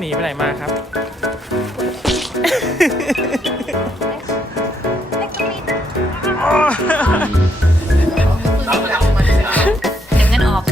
หนีไปไหนมาครับ เดี๋ยวเงินออก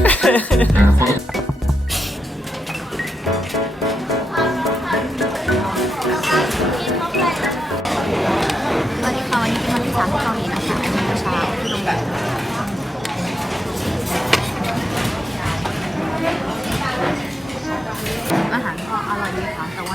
สวัสดีค่ะวันนี้เป็นวันที่สามที่เกาหลีนะคะ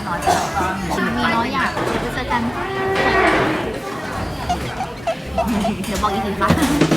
น้อยไปมีน้อยอย่างเดี๋ยวไปเจอกัน เดี๋ยวบอกอีกทีค่ะ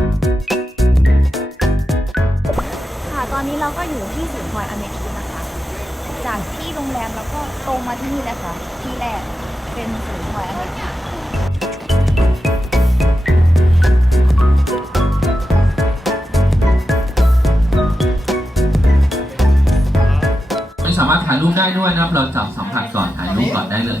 ด้ด้วยนะครับ เราจับสัมผัสก่อนถ่ายรูปก่อนได้เลย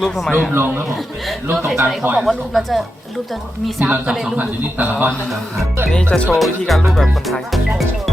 รูปทำไมรูปอะลงครับผมรูปตรงกลางคเขาอยบอกว่ารูปเราจะรูปจะมีที่ซับเราก็จับเลยสัมรูปผัสอยู่ที่แต่ละก้อนนะครับ นี่จะโชว์วิธีการรูปแบบคนไทยอ่าถ้าเ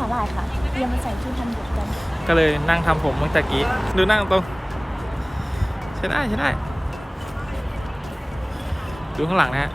สาหร่ายค่ะเตรียมมาใส่ชุดทันบกกัน ก็เลยนั่งทำผมเมื่อตะกี้ดูนั่งตรงใช่ได้ใช่ได้ ดูข้างหลังนะฮะ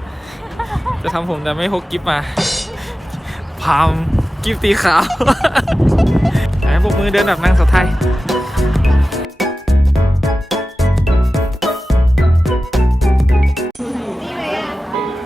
จะทำผมแต่ไม่พกกิฟมาพามกิฟตีขาว ไหนพวกมือเดินแบบนั่งสาวไทย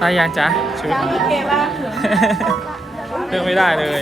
ตายยังจ๊ะชุด เลือกไม่ได้เลย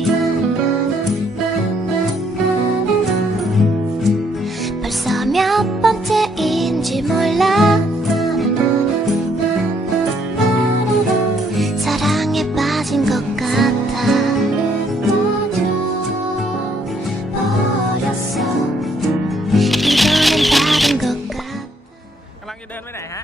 เดินไปไหนฮะ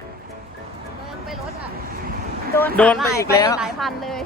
เดินไปรถอะโดนไปอีกแล้ว หลายพันเลย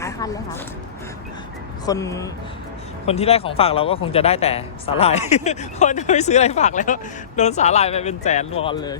หลายพันเลยค่ะ คนคนที่ได้ของฝากเราก็คงจะได้แต่สาหร่าย เพราะไม่ซื้ออะไรฝากแล้ว โดนสาหร่ายไปเป็นแสนวอนเลย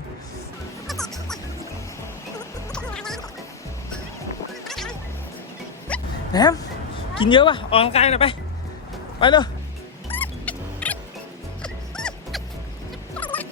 แหนมกินเยอะป่ะ ออกกำลังกายหน่อยไป ไปเร็ว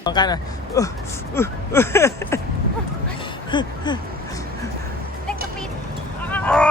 ออกกำลังกายหน่อยอื้ออื้ออื้อ เล่นกระปิดอ้อ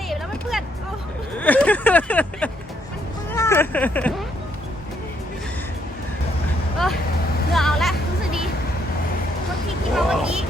ตีบแล้วมันเพื่อนมันเปื่อาเออเหงื่อเอาล้วรู้สึกดีเมื่อกี้กินมาเมื่อกี้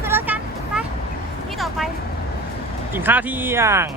ขึ้นรถกัน ไป ที่ต่อไป กินข้าวที่ย่าง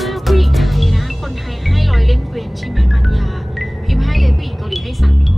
ถ้าผู้หญิงไทยนะ คนไทยให้ร้อยเล่มเกวียนใช่ไหมปัญญา พิมพ์ให้เลยผู้หญิงเกาหลีให้สามร้อย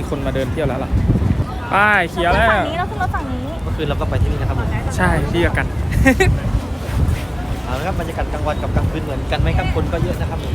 มมีคนมาเดินเที่ยวแล้วล่ะไป้ายเขียวแล้ว ฝั่งนี้เราขึ้นรถฝั่งนี้เมื่อคืนเราก็ไปที่นี่นะครับผมใช่ที่เดียวกัน เอาละครับบรรยากาศกลางวันกับกลางคืนเหมือนกันไหมครับคนก็เยอะนะครับผม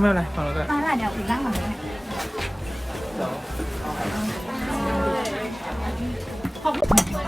ไม่เป็นไรฟังเราก็ได้มาล้วเดี๋ยวคุณนั่งก่อนเลย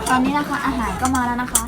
ตอนนี้นะคะอาหารก็มาแล้วนะคะ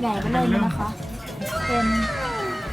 ใหญ่ไปเลยเลยนะคะ เป็น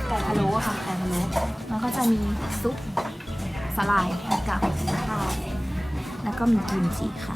ไก่พะโล้ค่ะไก่พะโล้แล้วก็จะมีซุปสลายกับข้าวแล้วก็มีกิมจิค่ะ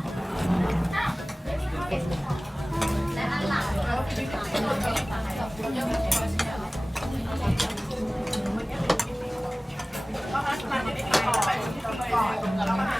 ค่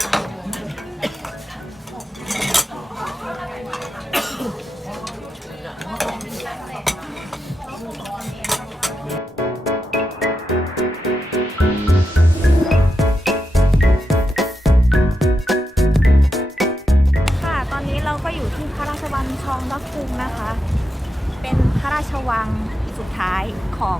ะ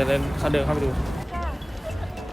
ดิยนเดินเขาเดินเข้าไปดูค่ะ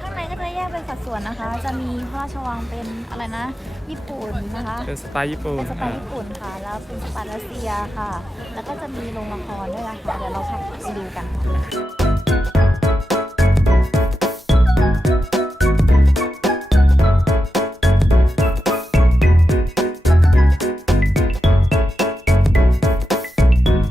ข้างในก็จะแยกเป็นสัดส่วนนะคะ จะมีพระราชวังเป็นอะไรนะ ญี่ปุ่นนะคะ เป็นสไตล์ญี่ปุ่นเป็นสไตล์อะญี่ปุ่นค่ะ แล้วเป็นสไตล์รัสเซียค่ะ แล้วก็จะมีโรงละครด้วยนะคะเดี๋ยวเราพาไปดูกัน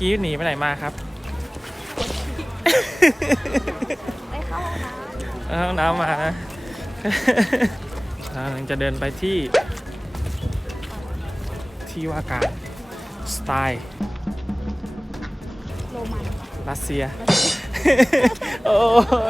กี้หนีไปไหนมาครับ ไปเข้าห้องน้เอาห้องน้ำมานะเรากำลังจะเดินไปที่ ที่ว่าการสไตล์ำโรมันรัสเซีย โอ้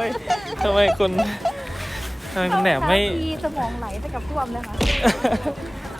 ยทำไมคุณทำไมคุณแหนมไม่ทีสมองไหลไปกับท่วมเลยค่ะ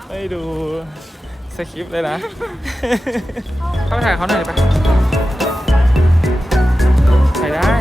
ไม่ดูส คริปต์เลยนะ เข้าไปถ่ายเขาหน่อยดิไปถ่ายได้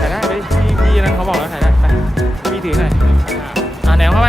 ถ่ายได้ไปพี่พี่นั่นเขาบอกแล้วถ่ายได้ ไป พี่ถือหน่อยอ่าแนวเข้าไป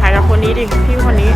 ถ่ายกับคนนี้ดิ พี่คนนี้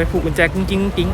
ไปผูกกุญแจกิ้งกิ้งกิ้ง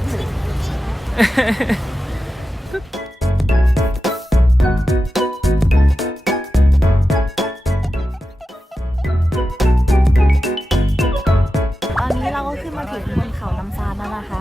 ตอนนี้เราก็ขึ้นมาถึงบนเขาน้ำซานแล้วนะคะ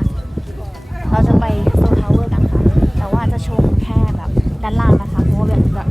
เราจะไปโซนทาวเวอร์กันค่ะ แต่ว่าจะชมแค่แบบด้านล่างนะคะ เพราะว่า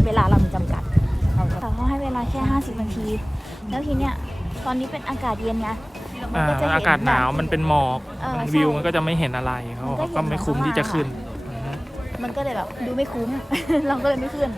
เวลาเรามีจำกัด แต่เขาให้เวลาแค่ 50 นาที แล้วทีเนี้ย ตอนนี้เป็นอากาศเย็นไง อ่าก็จะมันเห็อากาศหนาวแบบมันเป็นหมอกเออมันใช่วิวมันก็จะไม่เห็นอะไรเขามันก็เขาก็ไม่คุ้มเห็นที่จะขึ้นอืม มันก็เลยแบบดูไม่คุ้ม เราก็เลยไม่ขึ้น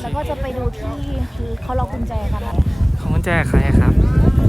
แล้วก็จะไปดูที่คือเขาล็อกกุญแจกันอะของกุญแจใครครับ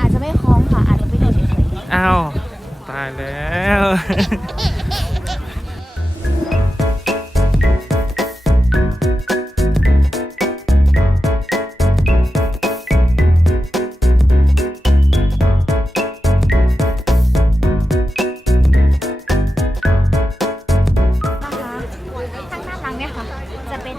อาจจะไม่คล้องค่ะอาจจะไปดูเฉยๆอ้าวตายแล้ว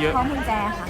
เยอะๆพร้อมกุญแจค่ะ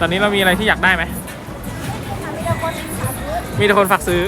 ตอนนี้เรามีอะไรที่อยากได้ไหม มีแต่คนหาซื้อมีแต่คนฝากซื้อ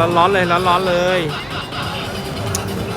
ร้อนๆเลยร้อนๆเลย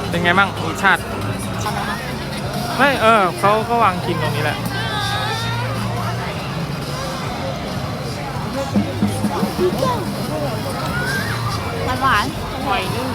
เป็นไงบ้างรสชาติไม่เออเขาก็วางกินตรงนี้แหละหวานหวานหอยนึ่ง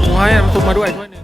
โอ้ยน้ำซุปมาด้วยถ้วยหนึ่ง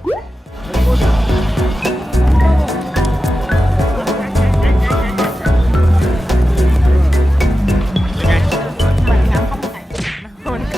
แ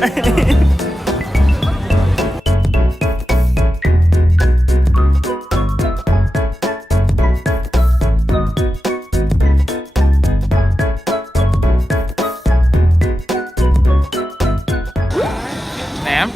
หนม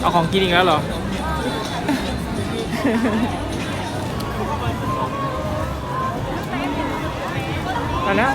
เอาของกินอีกแล้วเหรอมาแล้ว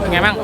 เป็นไงบ้าง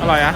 อร่อยอะ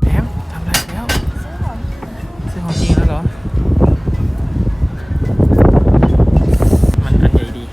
แหมทำอะไรแล้วซื้อของจริงแล้วเหรอ มันอันใหญ่ดี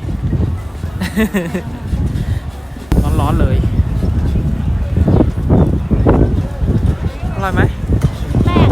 ร้อนๆเลย อ ร่อยไหมแป้ง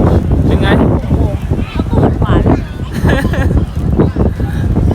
เป็นไง โอ้โหแล้วก็หวาน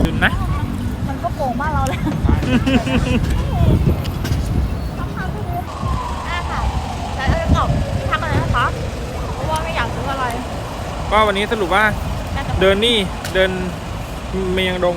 ดุนนะๆมันก็โป่งบ้านเราเลยอะค่ะแต่เราจะตอบทักกันนะคะ เพราะว่าไม่อยากซื้ออะไรก็วันนี้สรุปว่าน่าจะเดินนี่เดินเมียงดง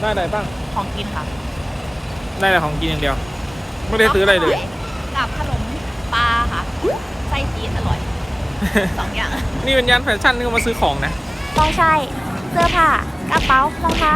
ได้อะไรบ้าง ของกินค่ะ ได้แต่ของกินอย่างเดียว ไม่ได้ซื้ออะไรเลยกั สองอย่างนี่เป็นยันแฟชั่นนี่ก็มาซื้อของนะ ต้องใช่ เสื้อผ้ากระเป๋ารองเท้า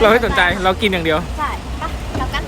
เราไม่สนใจเรากินอย่างเดียว ใช่ไปกลับกัน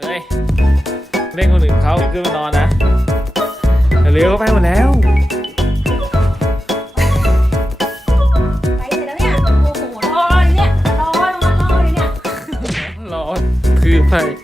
เฮ้ยเล่นคนอื่นเขาขึ้นมานอนนะเร็วๆเขาไปหมดแล้ว ไปเสร็จแล้วเนี่ย โอ้โหรออยู่เนี่ยรอรอรออยู่เนี่ย รอคือไป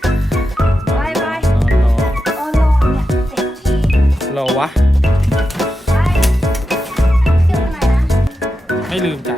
ไป ลืมจ้ะ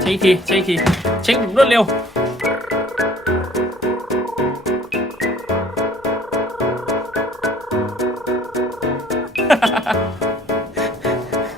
เช็คอีกทีเช็คอีกทีเช็ครวดเร็ว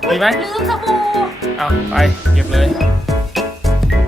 มีไหมลืมสบู่เอาไปเก็บเลย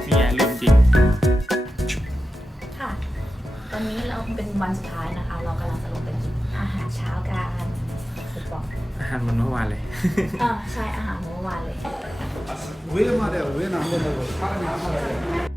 นี่ไงลืมจริงค่ะ ตอนนี้เราเป็นวันสุดท้ายนะคะ เรากำลังจะลงไปกินอาหารเช้ากันสุดบอกอาหารเหมันเมื่อวานเลย อ่าใช่อาหารเมื่อวานเลย 왜 말이야? 왜는 안 된다고? 사람이 안 살아요.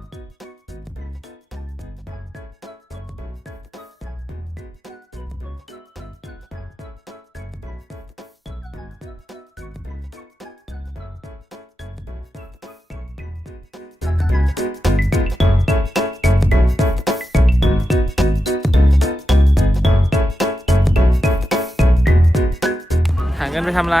นไปทำอะไร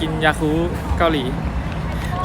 กินยาคูเกาหลี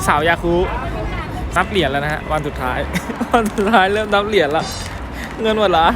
สาวยาคูนับเหรียญแล้วนะฮะวันสุดท้าย วันสุดท้ายเริ่มนับเหรียญละเงินหมดละ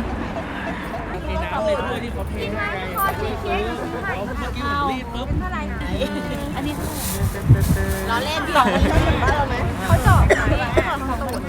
เราเล่นพี่บอกว่าจะถึงบ้านเราไหมเขาจอด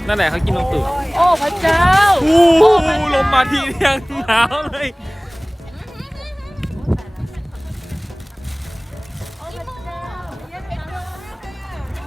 นั่นแหละเขากินนมตื่นโอ้พระเจ้าโอ้โหลมมาทีเดียวหนาวเลย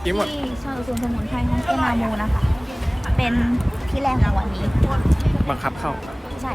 ที่ชาอุซุนสมุนไพรของเกนามูนะคะ เป็นที่แรกของวันนี้ บังคับเข้า ใช่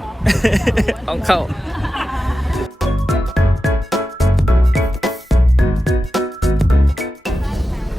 ต้องเข้า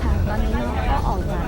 ค่ะตอนนี้เราก็ออกจาก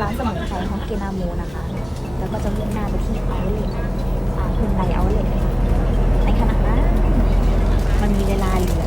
ร้านสมุนไพรของเกนามูนะคะ แล้วก็จะมุ่งหน้าไปที่เอาเลทอ่าคุณไดเอาเลทในขณะนั้นมันมีเวลาเหลือ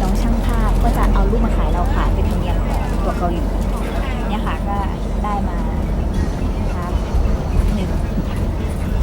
น้องช่างภาพก็จะเอารูปมาขายเราค่ะเป็นธรรมเนียมของตัวเกาหลีเนี่ยค่ะก็ได้มานะคะหนึ่ง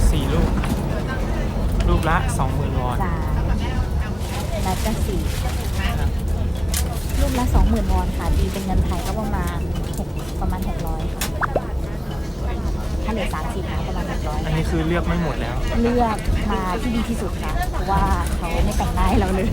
สี่ลูก ลูกละสองหมื่นวอน สามและก็สี่รูปละสองหมื่นวอนค่ะดีเป็นเงินไทยก็ประมาณหกประมาณหกร้อยค่ะถ้าเหลือสามสิบนะประมาณหกร้อยอันนี้คือเลือกไม่หมดแล้ว เลือกมาที่ดีที่สุดค่ะเพราะว่าเขาไม่แต่งหน้าให้เราเลย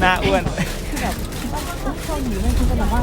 หน้าอ้วน คือแบบคิดว่าเอ้ยเกาหลีเนี่ยคือจะแบบว่า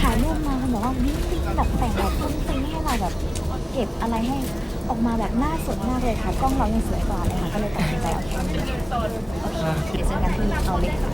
ถ่ายรูปมาเขาบอกว่าวิ่งวิ่งแบบแต่งแบบตุ้งติ้งให้เราแบบ เก็บอะไรให้ออกมาแบบหน้าสดมากเลยค่ะ กล้องเรายังสวยกว่าเลยค่ะ ก็เลยตัดสินใจเอาแค่นี้โอเคเดี๋ยวเจอกันที่เอาเลยค่ะ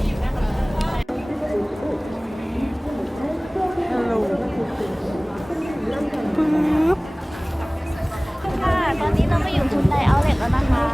ค่ะตอนนี้เรามาอยู่คุณไดเอาเล็ตแล้วนะคะ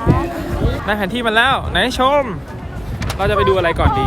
ได้แผนที่มาแล้ว ไหนชม เราจะไปดูอะไรก่อนดี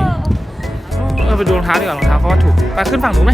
เออไปดูรองเท้าดีกว่ารองเท้าเขาว่าถูกไปขึ้นฝั่งนู้นไหม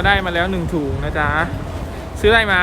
แล้วได้มาแล้วหนึ่งถุงนะจ๊ะ ซื้ออะไรมา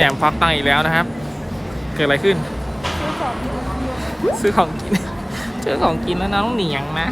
แหนมควักตังค์อีกแล้วนะครับ เกิดอะไรขึ้น ซื้อของกินซื้อของกินแล้วน้องเหนียงนะ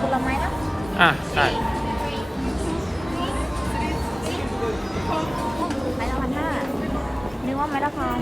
ผลไม้นะอะได้ไม้ละพันห้านึกว่าไม้ละพัน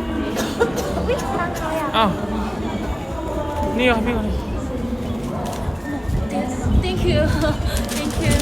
วิ่งตังเลยอะอ้าวนี่ครับพี่คนนี้ thank you thank you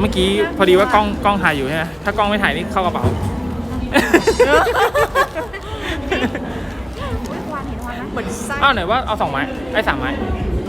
เมื่อกี้พอดีว่ากล้องกล้องถ่ายอยู่ใช่ไหมถ้ากล้องไม่ถ่ายนี่เข้ากระเป๋า วันเห็นวันไหมเหมือนไส้อ้าวไหนว่าเอาสองไม้ไอ้สามไม้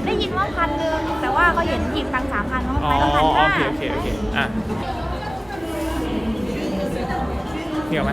ได้ยินว่าพันหนึ่งแต่ว่าเขาเห็นหยิบตังค์สามพันเขาอ๋อไม้ละพันโอห้าเคโอเคโอเคอะเหนียวไหม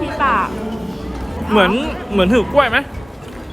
ที่ปากเหมือนเหมือนถือกล้วยไหม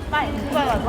ไม่กล้วยก่อน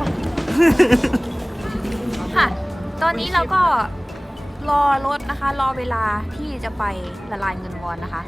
ค่ะ ตอนนี้เราก็รอรถนะคะ รอเวลาที่จะไปละลายเงินวอนนะคะ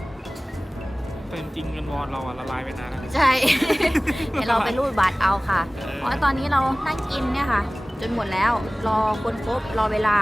แต่จริงๆเงินวอนเราอะละลายไปนานแล้วนะ ใช่ เดี๋ยวเราไปรูดบัตรเอาค่ะ เออ เพราะว่าตอนนี้เรานั่งกินเนี่ยค่ะ จนหมดแล้ว รอคนครบ รอเวลา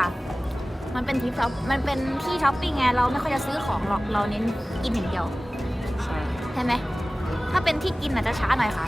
มันเป็นทริปช็อป มันเป็นที่ช้อปปิ้งไง เราไม่ค่อยจะซื้อของหรอก เราเน้นกินอย่างเดียว ใช่ ใช่ไหม ถ้าเป็นที่กินอาจจะช้าหน่อยค่ะ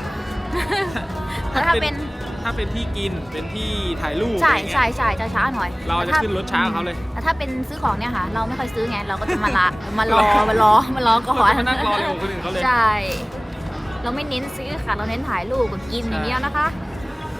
แต่ถ้าเป็น ถ้าเป็นที่กินเป็นที่ถ่ายรูปใช่อะไรเงี้ยใช่ใช่จะช้าหน่อยเราจะแต่ถ้ขึ้นรถช้ากับเขาเลยแต่ ถ้าเป็นซื้อของเนี่ยค่ะ เราไม่ค่อยซื้อไง เราก็จะมาละมารอมารอมารอก่อนเราจะมานั่งรอเร็วกว่าคนอื่นเขาเลยใช่ เราไม่เน้นซื้อค่ะ เราเน้นถ่ายรูปกับกินอย่างเดียวนะคะ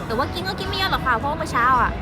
แต่ว่ากินก็กินไม่เยอะหรอกค่ะ เพราะว่าเมื่อเช้าอะ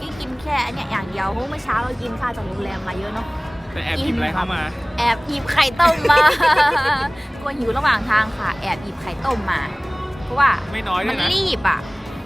กินกินแค่อันเนี้ยอย่างเดียว เพราะว่าเมื่อเช้าเรากินข้าวจากโรงแรมมาเยอะเนาะแต่แอบหยิบอะไรเข้ามา แอบหยิบไข่ต้มมากลัวหิวระหว่างทางค่ะ แอบหยิบไข่ต้มมา เพราะว่าไม่น้อยด้มัวนยนะรีบอะ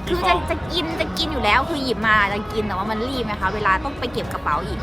คือกี่ฟจะองจะกินจะกินอยู่แล้ว คือหยิบมาจะกินแต่ว่ามันรีบนะคะ เวลาต้องไปเก็บกระเป๋าอีก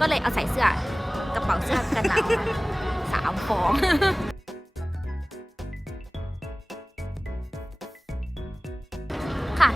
ก็เลยเอาใส่เสื้อกระเป๋าเสื้อกันหนาวมาสามฟองค่ะ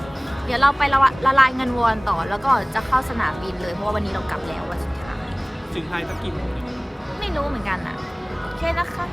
เดี๋ยวเราไปละวะละลายเงินวอนต่อแล้วก็จะเข้าสนามบินเลยเพราะว่าวันนี้เรากลับแล้ววันสุดท้ายถึงไทยสักกี่โมงเนี่ยไม่รู้เหมือนกันอะโอเคนะคะ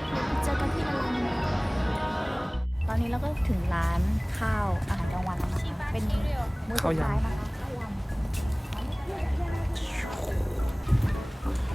อนนี้เราก็ถึงร้านข้าวอาหารกลางวันแล้วนะคะ เป็นมื้อสุดท้ายนะคะ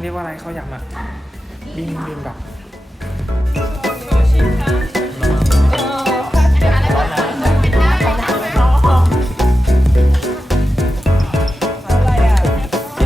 เรียกว่าอะไรเขาวยำอะบิมบิมแบบ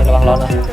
ระวังร้อนนะ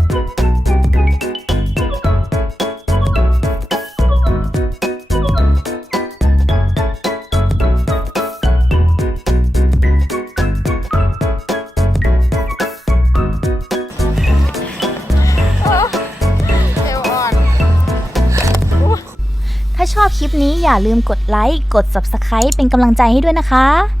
อย่าลืมกดไลค์ กด Subscribe เป็นกำลังใจให้ด้วยนะคะ